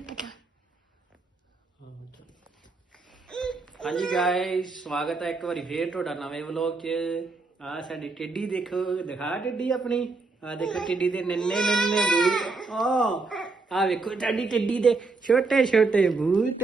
ਪਤਾ ਹਾਂਜੀ ਗਾਇਸ ਸਵਾਗਤ ਹੈ ਇੱਕ ਵਾਰੀ ਫੇਰ ਤੁਹਾਡਾ ਨਵੇਂ ਵਲੌਗ 'ਚ। ਆ ਸਾਡੀ ਟਿੱਡੀ ਦੇਖੋ, ਦਿਖਾ ਟਿੱਡੀ ਆਪਣੀ? ਆ ਦੇਖੋ ਟਿੱਡੀ ਦੇ ਨੰਨੇ ਨੰਨੇ ਬੂਟ। ਆ ਆ ਵੇਖੋ ਸਾਡੀ ਟਿੱਡੀ ਦੇ ਛੋਟੇ ਛੋਟੇ ਬੂਟ।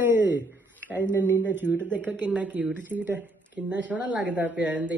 ਐ ਨੰਨੀ ਦਾ ਸੂਟ ਦੇਖੋ ਕਿੰਨਾ ਕਿਊਟ ਸੂਟ ਹੈ, ਕਿੰਨਾ ਸੋਹਣਾ ਲੱਗਦਾ ਪਿਆ ਇਹਦੇ।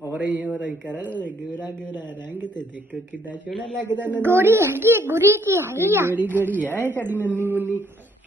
ਔਰੇ ਔਰੇ ਕਰ ਗੋਰਾ ਗੋਰਾ ਰੰਗ ਤੇ ਦੇਖੋ ਕਿੰਨਾ ਸੋਹਣਾ ਲੱਗਦਾ ਨੰਨੀ। ਗੋਰੀ ਹੈਗੀ ਗੁਰੀ ਕੀ ਹੈਗੀ ਆ? ਗੜੀ ਗੜੀ ਹੈ ਸਾਡੀ ਨੰਨੀ ਮੁੰਨੀ।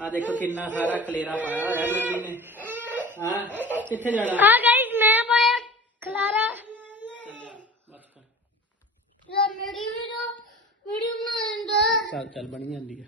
ਆ ਦੇਖੋ ਕਿੰਨਾ ਸਾਰਾ ਕਲੇਰਾ ਪਾਇਆ ਹੋਇਆ ਨੰਨੀ ਨੇ। ਹਾਂ ਕਿੱਥੇ ਜਾਣਾ? ਆ ਗਾਇਸ ਮੈਂ ਪਾਇਆ ਖਲਾਰਾ। ਚੱਲ ਬਸ ਕਰ। ਲੈ ਮੇਰੀ ਵੀਡੀਓ ਵੀਡੀਓ ਬਣਾਉਂਦਾ ਚੱਲ ਚੱਲ ਬਣੀ ਜਾਂਦੀ ਆ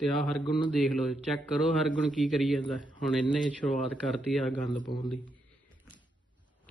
ਤੇ ਆ ਹਰਗੁਣ ਨੂੰ ਦੇਖ ਲਓ ਚੈੱਕ ਕਰੋ ਹਰਗੁਣ ਕੀ ਕਰੀ ਜਾਂਦਾ। ਹੁਣ ਇਹਨੇ ਸ਼ੁਰੂਆਤ ਕਰਤੀ ਆ ਗੰਦ ਪਾਉਣ ਦੀ।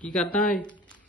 ਕੀ ਕਰਦਾ ਏ?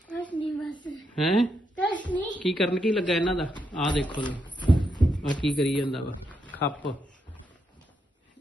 ਕੁਛ ਨਹੀਂ ਬਸ। ਹੈ? ਕੁਛ ਨਹੀਂ ਕੀ ਕਰਨ ਕੀ ਲੱਗਾ ਇਹਨਾਂ ਦਾ? ਆ ਦੇਖੋ ਆ ਕੀ ਕਰੀ ਜਾਂਦਾ ਵਾ? ਖੱਪ।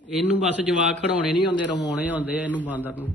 ਇਹਨੂੰ ਬਸ ਜਵਾਕ ਖੜਾਉਣੇ ਨਹੀਂ ਹੁੰਦੇ ਰਵਾਉਣੇ ਹੁੰਦੇ ਆ ਇਹਨੂੰ ਬਾਂਦਰ ਨੂੰ।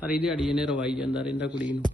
ਸਾਰੀ ਦਿਹਾੜੀ ਇਹਨੇ ਰਵਾਈ ਜਾਂਦਾ ਰਹਿੰਦਾ ਕੁੜੀ ਨੂੰ।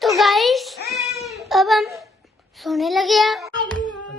ਤੋ ਗਾਇਸ ਅਬ ਹਮ ਸੋਨੇ ਲੱਗੇ ਆ।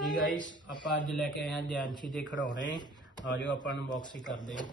ਜੀ ਆਪਾਂ ਅੱਜ ਲੈ ਕੇ ਆਏ ਆ ਜੈਨਸੀ ਦੇ ਖੜਾਉਣੇ ਆ ਆਪਾਂ ਅਨਬਾਕਸਿੰਗ ਕਰਦੇ ਹਾਂ।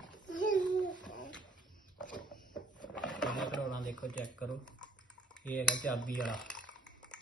ਇਹਦਾ ਖੜਾਉਣਾ ਦੇਖੋ ਚੈੱਕ ਕਰੋ। ਇਹ ਹੈਗਾ ਚਾਬੀ ਵਾਲਾ।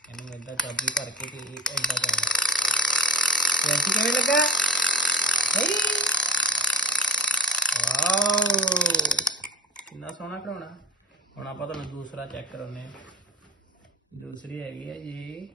ਇਹਨੂੰ ਏਦਾਂ ਚਾਬੀ ਭਰ ਕੇ ਤੇ ਇਹ ਏਦਾਂ ਚੱਲਦਾ ਜੈਨਸੀ ਕਿਵੇਂ ਲੱਗਾ? ਹਈ ਵਾਓ ਕਿੰਨਾ ਸੋਹਣਾ ਖੜਾਉਣਾ ਹੁਣ ਆਪਾਂ ਤੁਹਾਨੂੰ ਦੂਸਰਾ ਚੈੱਕ ਕਰਾਉਂਦੇ ਹਾਂ। ਦੂਸਰੀ ਹੈਗੀ ਹੈ ਜੀ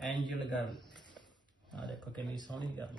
ਐਂਜਲ ਗਰਲ ਆ ਦੇਖੋ ਕਿੰਨੀ ਸੋਹਣੀ ਗੱਲ।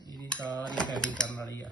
ਇਹਦੀ ਸਾਰੀ ਸੈਟਿੰਗ ਕਰਨ ਵਾਲੀ ਆ।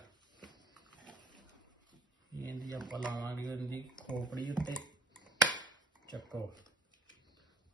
ਇਹਦੀ ਆਪਾਂ ਲਾਵਾਂਗੇ ਇਹਦੀ ਖੋਪੜੀ ਉੱਤੇ। ਚੱਕੋ।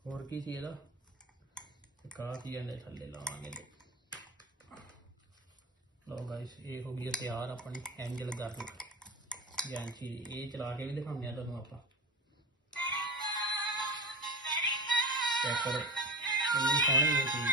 ਹੋਰ ਕੀ ਸੀ ਇਹਦਾ? ਤੇ ਕਾਫੀ ਇਹਦੇ ਥੱਲੇ ਲਾਵਾਂਗੇ ਲਓ ਗਾਇਸ ਇਹ ਹੋ ਗਈ ਤਿਆਰ ਆਪਣੀ ਐਂਜਲ ਗਰਲ ਜੈਂਸੀ ਇਹ ਚਲਾ ਕੇ ਵੀ ਦਿਖਾਉਂਦੇ ਆ ਤੁਹਾਨੂੰ ਆਪਾਂ। ਚੈੱਕ ਕਰੋ ਕਿੰਨੀ ਸੋਹਣੀ ਇਹ ਚੀਜ਼।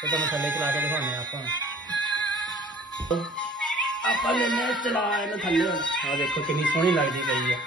ਤੇ ਤੁਹਾਨੂੰ ਥੱਲੇ ਚਲਾ ਕੇ ਦਿਖਾਉਂਦੇ ਆ ਆਪਾਂ। ਆਪਾਂ ਲੈਨੇ ਚਲਾ ਇਹਨੂੰ ਥੱਲੇ। ਆ ਦੇਖੋ ਕਿੰਨੀ ਸੋਹਣੀ ਲੱਗਦੀ ਪਈ ਆ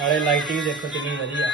ਨਾਲੇ ਲਾਈਟਿੰਗ ਦੇਖੋ ਕਿੰਨੀ ਵਧੀਆ।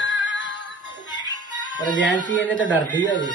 ਪਰ ਜੈਂਸੀ ਇਹਨੇ ਤਾਂ ਡਰਦੀ ਆ ਜੀ।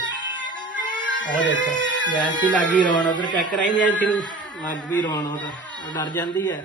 ਉਹ ਦੇਖੋ ਜੈਂਸੀ ਲੱਗੀ ਰੋਣ ਉਧਰ ਚੈੱਕ ਕਰਾਈ ਜੈਂਸੀ ਨੂੰ? ਲੱਗ ਵੀ ਰੋਣ ਉਹ ਤਾਂ ਉਹ ਡਰ ਜਾਂਦੀ ਹੈ।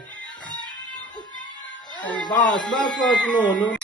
ਬਸ ਬਸ ਬਸ ਨੋ ਨੋ।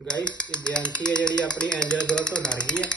ਗਾਇਸ ਇਹ ਬਿਆੰਤੀ ਹੈ ਜਿਹੜੀ ਆਪਣੀ ਐਂਜਲ ਗਰਲ ਤੋਂ ਡਰ ਗਈ ਹੈ।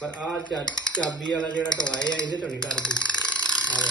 ਪਰ ਆ ਚਾਬੀ ਵਾਲਾ ਜਿਹੜਾ ਟਵਾਏ ਆ ਇਹਦੇ ਤੋਂ ਨਹੀਂ ਡਰਦੀ। ਆ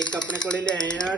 ਇੱਕ ਆਪਣੇ ਕੋਲੇ ਲੈ ਆਏ ਆ,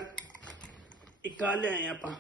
ਇੱਕ ਆ ਲੈ ਆਏ ਆਪਾਂ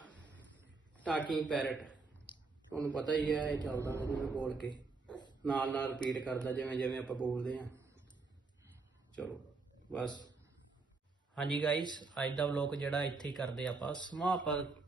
ਟਾਕਿੰਗ ਪੈਰਟ ਤੁਹਾਨੂੰ ਪਤਾ ਹੀ ਹੈ, ਇਹ ਚੱਲਦਾ ਹੈ ਜਿਵੇਂ ਬੋਲ ਕੇ। ਨਾਲ ਨਾਲ ਰਿਪੀਟ ਕਰਦਾ, ਜਿਵੇਂ ਜਿਵੇਂ ਆਪਾਂ ਬੋਲਦੇ ਆ ਚਲੋ, ਬਸ। ਹਾਂਜੀ ਗਾਇਸ ਅੱਜ ਦਾ ਵਲੌਗ ਜਿਹੜਾ ਇੱਥੇ ਹੀ ਕਰਦੇ ਆਪਾਂ। ਸਮਾਪਤ